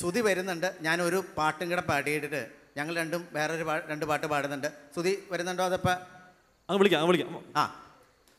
സുധി വരുന്നുണ്ട്. ഞാനൊരു പാട്ടും കൂടെ പാടിയിട്ട് ഞങ്ങൾ രണ്ടും വേറൊരു പാ- രണ്ട് പാട്ട് പാടുന്നുണ്ട്. ശ്രുതി വരുന്നുണ്ടോ അതപ്പോ? അങ്ങ് വിളിക്കാം അങ്ങ് വിളിക്കാം. ആ.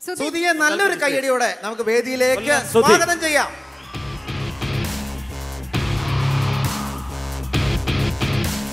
ശ്രുതിയെ നല്ലൊരു കയ്യടിയോടെ നമുക്ക് വേദിയിലേക്ക്. സ്വാഗതം ചെയ്യാം.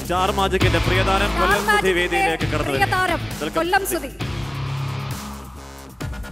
സ്റ്റാർ മാജിക്കിന്റെ പ്രിയതാരം കൊല്ലം സുധി വേദിയിലേക്ക് കടന്നു പ്രിയ താരം Welcome. കൊല്ലം സുധി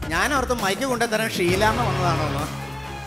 ഞാൻ ഓർത്ത് മൈക്ക് കൊണ്ടുതരാൻ ഷീലാന്ന് വന്നതാണോ.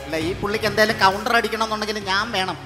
അല്ല ഈ പുള്ളിക്ക് എന്തായാലും കൗണ്ടർ അടിക്കണം എന്നുണ്ടെങ്കിൽ ഞാൻ വേണം.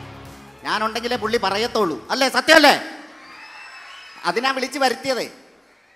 ഞാനുണ്ടെങ്കിലേ പുള്ളി പറയത്തുള്ളൂ. അല്ലേ സത്യമല്ലേ? അതിനാ വിളിച്ച് വരുത്തിയതേ.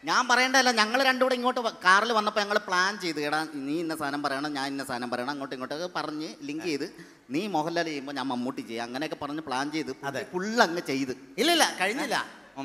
ഞാൻ പറയേണ്ടതല്ല ഞങ്ങൾ രണ്ടും കൂടെ ഇങ്ങോട്ട് കാറിൽ വന്നപ്പോൾ ഞങ്ങൾ പ്ലാൻ ചെയ്ത് എടാ നീ ഇന്ന സാധനം പറയണം ഞാൻ ഇന്ന സാധനം പറയണം അങ്ങോട്ടും ഇങ്ങോട്ടൊക്കെ പറഞ്ഞ് ലിങ്ക് ചെയ്ത് നീ മോഹൻലാൽ ചെയ്യുമ്പോൾ ഞാൻ മമ്മൂട്ടി ചെയ്യാം അങ്ങനെയൊക്കെ പറഞ്ഞ് പ്ലാൻ ചെയ്ത് അതെ. ഫുള്ള് അങ്ങ് ചെയ്ത്. ഇല്ല ഇല്ല കഴിഞ്ഞില്ല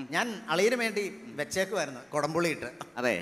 ഞാൻ അളിയന് വേണ്ടി വെച്ചേക്കുമായിരുന്നു കൊടംപുള്ളിയിട്ട് അതെ.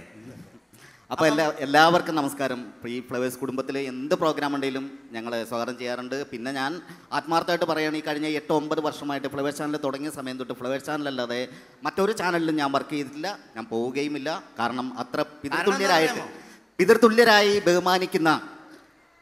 അപ്പോൾ എല്ലാ എല്ലാവർക്കും നമസ്കാരം. ഈ ഫ്ലവേഴ്സ് കുടുംബത്തിലെ എന്ത് പ്രോഗ്രാം ഉണ്ടെങ്കിലും ഞങ്ങൾ സ്വാഗതം ചെയ്യാറുണ്ട്. പിന്നെ ഞാൻ ആത്മാർത്ഥമായിട്ട് പറയുകയാണ് ഈ കഴിഞ്ഞ എട്ട് ഒമ്പത് വർഷമായിട്ട് ഫ്ലവേഴ്സ് ചാനൽ തുടങ്ങിയ സമയം തൊട്ട് ഫ്ലവേഴ്സ് ചാനലല്ലാതെ മറ്റൊരു ചാനലിലും ഞാൻ വർക്ക് ചെയ്തിട്ടില്ല. ഞാൻ പോവുകയുമില്ല. കാരണം അത്ര പിതൃതുല്യരായിട്ട് പിതൃതുല്യരായി ബഹുമാനിക്കുന്ന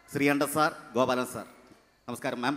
ശ്രീകണ്ഠ സാർ ഗോപാലൻ സാർ. നമസ്കാരം മാം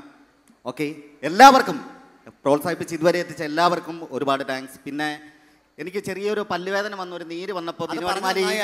ഓക്കെ എല്ലാവർക്കും പ്രോത്സാഹിപ്പിച്ച് ഇതുവരെ എത്തിച്ച എല്ലാവർക്കും ഒരുപാട് താങ്ക്സ് പിന്നെ എനിക്ക് ചെറിയൊരു പല്ലുവേദന വന്നു ഒരു നീര് വന്നപ്പോൾ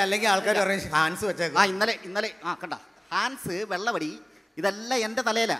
അല്ലെങ്കിൽ ആൾക്കാർ ഹാൻസ് വെച്ചേക്കും. ആ ഇന്നലെ ഇന്നലെ ആ കണ്ട. ഹാൻസ് വെള്ളവടി ഇതെല്ലാം എന്റെ തലയിലാ.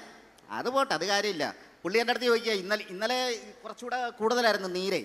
അത് പോട്ടെ അത് കാര്യമില്ല. പുള്ളി എന്റെ അടുത്ത് ചോദിക്കുക ഇന്നലെ ഇന്നലെ കുറച്ചുകൂടെ കൂടുതലായിരുന്നു നീരേ.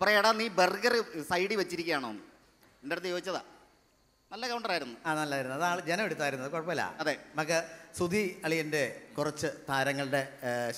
പറയടാ നീ ബർഗർ സൈഡിൽ വെച്ചിരിക്കുകയാണോ എന്റെ അടുത്ത് ചോദിച്ചതാ. നല്ല കൗണ്ടറായിരുന്നു ആ നല്ലായിരുന്നു. അതാണ് ജനം എടുത്തായിരുന്നു കുഴപ്പമില്ല. അതെ. നമുക്ക് സുധി അളിയന്റെ കുറച്ച് താരങ്ങളുടെ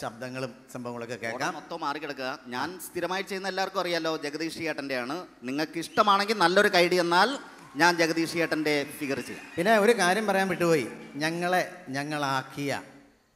ശബ്ദങ്ങളും സംഭവങ്ങളൊക്കെ കേൾക്കാം. മൊത്തം മാറി കിടക്കുക ഞാൻ സ്ഥിരമായിട്ട് ചെയ്യുന്ന എല്ലാവർക്കും അറിയാലോ ജഗദീഷ് ഏട്ടന്റെയാണ് നിങ്ങൾക്ക് ഇഷ്ടമാണെങ്കിൽ നല്ലൊരു കൈഡി എന്നാൽ ഞാൻ ജഗദീഷ് ഏട്ടന്റെ ഫിഗർ ചെയ്യാം. പിന്നെ ഒരു കാര്യം പറയാൻ വിട്ടുപോയി. ഞങ്ങളെ ഞങ്ങളാക്കിയ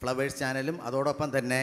ഫ്ലവേഴ്സ് ചാനലും അതോടൊപ്പം തന്നെ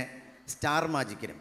സ്റ്റാർ മാജിക്കിനും.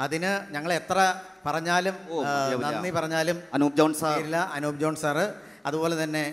അതിന് ഞങ്ങൾ എത്ര പറഞ്ഞാലും ആ, ഇല്ല. നന്ദി പറഞ്ഞാലും അനൂപ് ജോൺ സാർ. ഇല്ല അനൂപ് ജോൺ സാറ്. അതുപോലെ തന്നെ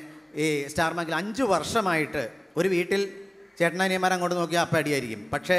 ഈ സ്റ്റാർ മാജിക്കിൽ അഞ്ച് വർഷമായിട്ട് ഒരു വീട്ടിൽ ചേട്ടനാനിയന്മാർ അങ്ങോട്ട് നോക്കിയാൽ അപ്പം അടിയായിരിക്കും. പക്ഷേ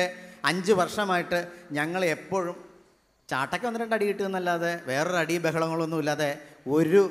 അഞ്ച് വർഷമായിട്ട് ഞങ്ങൾ എപ്പോഴും ചാട്ടയ്ക്ക് ഒന്ന് രണ്ട് അടി കിട്ടുമെന്നല്ലാതെ വേറൊരു അടി ബഹളങ്ങളൊന്നും ഇല്ലാതെ ഒരു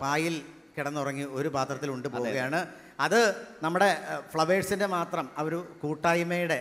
പായിൽ കിടന്നുറങ്ങി ഒരു പാത്രത്തിൽ ഉണ്ട് പോവുകയാണ്. അത് നമ്മുടെ ഫ്ലവേഴ്സിന്റെ മാത്രം ആ ഒരു കൂട്ടായ്മയുടെ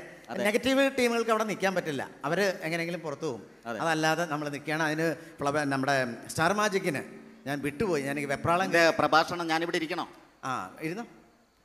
നെഗറ്റീവ് ടീമുകൾക്ക് അവിടെ നിൽക്കാൻ പറ്റില്ല. അവർ എങ്ങനെയെങ്കിലും പുറത്തു പോകും. അതല്ലാതെ നമ്മൾ നിൽക്കുകയാണ്. അതിന് ഫ്ലവ നമ്മുടെ സ്റ്റാർ മാജിക്കിന് ഞാൻ വിട്ടുപോയി. ഞാൻ വെപ്രാളം എന്റെ പ്രഭാഷണം ഞാനിവിടെ ഇരിക്കണോ? ആ ഇരുന്നു?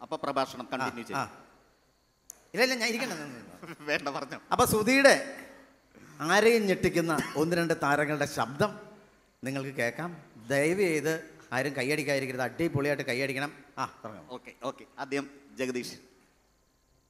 അപ്പോൾ പ്രഭാഷണം കണ്ടിന്യൂ ചെയ്യും. ഇല്ല ഞാൻ ഇരിക്കണം വേണ്ട പറഞ്ഞു. അപ്പോൾ സുധിയുടെ ആരെയും ഞെട്ടിക്കുന്ന ഒന്ന് രണ്ട് താരങ്ങളുടെ ശബ്ദം നിങ്ങൾക്ക് കേൾക്കാം. ദയവ് ചെയ്ത് ആരും കൈയടിക്കാതിരിക്കരുത്. അടിപൊളിയായിട്ട് കൈയടിക്കണം. ആ പറഞ്ഞു. Okay okay. ആദ്യം ജഗദീഷ്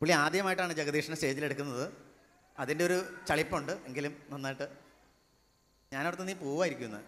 പുള്ളി ആദ്യമായിട്ടാണ് ജഗദീഷിനെ സ്റ്റേജിലെടുക്കുന്നത്. അതിന്റെ ഒരു ചളിപ്പുണ്ട്. എങ്കിലും നന്നായിട്ട് ഞാനവിടുത്തെ നീ പോവായിരിക്കുന്നു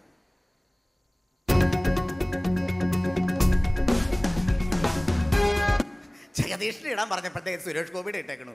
ജഗദീഷിനെ ഇടാൻ പറഞ്ഞപ്പോഴത്തേക്ക് സുരേഷ് ഗോപിയുടെ ഇട്ടേക്കണു.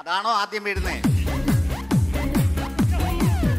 അതാണോ ആദ്യം വീഴുന്നേ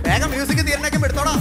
വേഗം മ്യൂസിക് തീർന്നേക്കും എടുത്തോടാ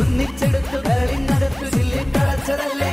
ഒന്നിച്ചെടുത്ത് കരളിനകത്തു ചില്ലിക്കളച്ചതല്ലേ?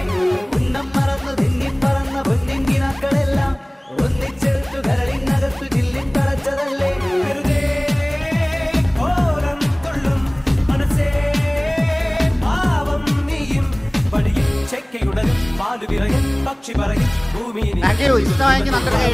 ഭൂമിയിൽ താങ്ക് യു ഇഷ്ടമായെങ്കിൽ നല്ലൊരു കൈ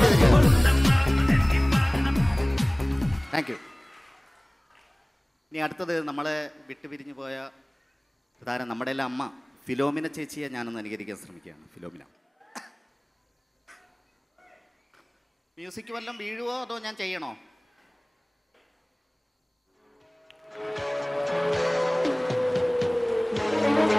താങ്ക് യു ഇനി അടുത്തത് നമ്മളെ വിട്ടുപിരിഞ്ഞു പോയ താരം നമ്മുടെ എല്ലാം അമ്മ ഫിലോമിന ചേച്ചിയെ ഞാനൊന്ന് അനുകരിക്കാൻ ശ്രമിക്കുകയാണ്. ഫിലോമിന. മ്യൂസിക് വല്ലതും വീഴുവോ അതോ ഞാൻ ചെയ്യണോ?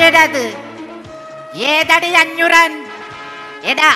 ആരടത് ഏതടി അഞ്ഞൂറാൻ? എടാ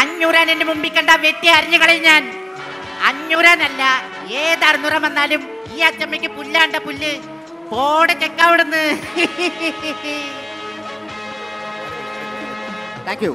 അഞ്ഞൂറാൻ എന്റെ മുമ്പിൽ കണ്ട വെട്ടി അറിഞ്ഞു കളയും ഞാൻ. അഞ്ഞൂറാനല്ല ഏത് അറുന്നൂറം വന്നാലും ഈ അച്ചമ്മയ്ക്ക് പുല്ലാണ്ട പുല്ല്. പോടെ ചെക്കാവിടുന്ന് താങ്ക്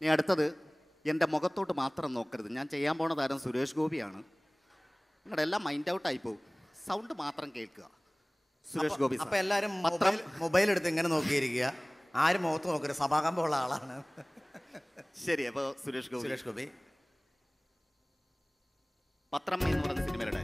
ഇനി അടുത്തത് എന്റെ മുഖത്തോട്ട് മാത്രം നോക്കരുത്. ഞാൻ ചെയ്യാൻ പോണ താരം സുരേഷ് ഗോപിയാണ്. നിങ്ങളുടെ എല്ലാം മൈൻഡ് ഔട്ട് ആയി പോകും സൗണ്ട് മാത്രം കേൾക്കുക. സുരേഷ് ഗോപി അപ്പൊ എല്ലാരും പത്രം മൊബൈൽ എടുത്ത് ഇങ്ങനെ നോക്കിയിരിക്കുക. ആരും മുഖത്ത് നോക്കരുത് സഭാകമ്പമുള്ള ആളാണ്. ശരി അപ്പൊ സുരേഷ് ഗോപി. സുരേഷ് ഗോപി. പത്രം എന്ന് പറഞ്ഞ സിനിമയുടെ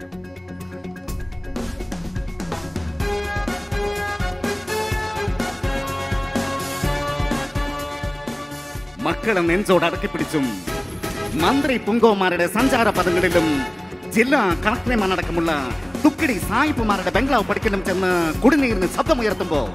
മക്കളെ നെഞ്ചോട് അടക്കി പിടിച്ചും മന്ത്രി പുങ്കോമാരുടെ സഞ്ചാര പദങ്ങളിലും ജില്ലാ കളക്ടറേമാനടക്കമുള്ള തുക്കിടി സായിപ്പുമാരുടെ ബംഗ്ലാവ് പഠിക്കലും ചെന്ന് കുടിനീരിന് ശബ്ദമുയർത്തുമ്പോൾ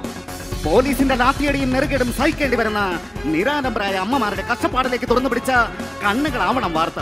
പോലീസിന്റെ ലാത്തിയടിയും നെറുകേടും സഹിക്കേണ്ടി വരുന്ന നിരാലംബരായ അമ്മമാരുടെ കഷ്ടപ്പാടിലേക്ക് തുറന്നു പിടിച്ച കണ്ണുകളാവണം വാർത്ത.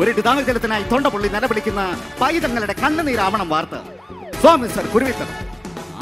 ഒരു ജലത്തിനായി തൊണ്ടപുള്ളി നിലവിളിക്കുന്ന പൈതങ്ങളുടെ കണ്ണുനീരാവണം വാർത്ത. സ്വാമി സർ കുരുവിത്തർ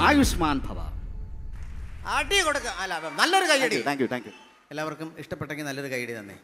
ആയുഷ്മാൻ ഭവ. അടി കൊടുക്ക. അല്ല നല്ലൊരു കൈയടി. താങ്ക് യു താങ്ക് യു എല്ലാവർക്കും ഇഷ്ടപ്പെട്ടെങ്കിൽ നല്ലൊരു കൈയടി തന്നെ.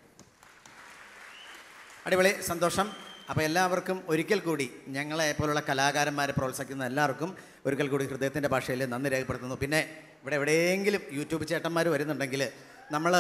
അടിപൊളി സന്തോഷം. അപ്പോൾ എല്ലാവർക്കും ഒരിക്കൽ കൂടി ഞങ്ങളെ പോലുള്ള കലാകാരന്മാരെ പ്രോത്സാഹിക്കുന്ന എല്ലാവർക്കും ഒരിക്കൽ കൂടി ഹൃദയത്തിന്റെ ഭാഷയിൽ നന്ദി രേഖപ്പെടുത്തുന്നു. പിന്നെ ഇവിടെ എവിടെയെങ്കിലും യൂട്യൂബ് ചേട്ടന്മാർ വരുന്നുണ്ടെങ്കിൽ നമ്മൾ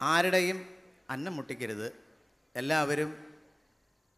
ആരുടെയും അന്നം മുട്ടിക്കരുത്. എല്ലാവരും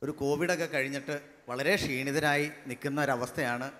ഒരു കോവിഡൊക്കെ കഴിഞ്ഞിട്ട് വളരെ ക്ഷീണിതരായി നിൽക്കുന്ന ഒരവസ്ഥയാണ്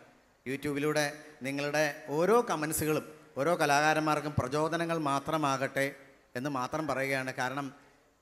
യൂട്യൂബിലൂടെ നിങ്ങളുടെ ഓരോ കമൻസുകളും ഓരോ കലാകാരന്മാർക്കും പ്രചോദനങ്ങൾ മാത്രമാകട്ടെ എന്ന് മാത്രം പറയുകയാണ്. കാരണം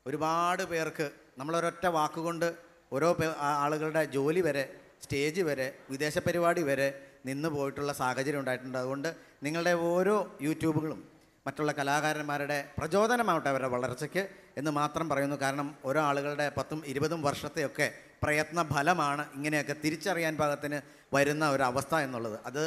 ഒരുപാട് പേർക്ക് നമ്മളൊരൊറ്റ വാക്കുകൊണ്ട് ഓരോ ആളുകളുടെ ജോലി വരെ സ്റ്റേജ് വരെ വിദേശ പരിപാടി വരെ നിന്ന് പോയിട്ടുള്ള സാഹചര്യം ഉണ്ടായിട്ടുണ്ട്. അതുകൊണ്ട് നിങ്ങളുടെ ഓരോ യൂട്യൂബുകളും മറ്റുള്ള കലാകാരന്മാരുടെ പ്രചോദനമാവട്ടെ അവരുടെ വളർച്ചയ്ക്ക് എന്ന് മാത്രം പറയുന്നു. കാരണം ഓരോ ആളുകളുടെ പത്തും ഇരുപതും വർഷത്തെയൊക്കെ പ്രയത്ന ഫലമാണ് ഇങ്ങനെയൊക്കെ തിരിച്ചറിയാൻ പാകത്തിന് വരുന്ന ഒരു അവസ്ഥ എന്നുള്ളത്. അത്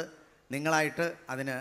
നിങ്ങളായിട്ട് അതിന്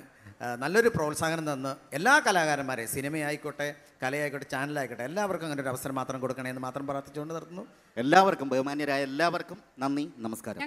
നല്ലൊരു പ്രോത്സാഹനം തന്ന് എല്ലാ കലാകാരന്മാരെയും സിനിമയായിക്കോട്ടെ കലയായിക്കോട്ടെ ചാനലായിക്കോട്ടെ എല്ലാവർക്കും അങ്ങനെ ഒരു അവസരം മാത്രം കൊടുക്കണേ എന്ന് മാത്രം പ്രാർത്ഥിച്ചുകൊണ്ട് നിർത്തുന്നു. എല്ലാവർക്കും ബഹുമാന്യരായ എല്ലാവർക്കും നന്ദി നമസ്കാരം.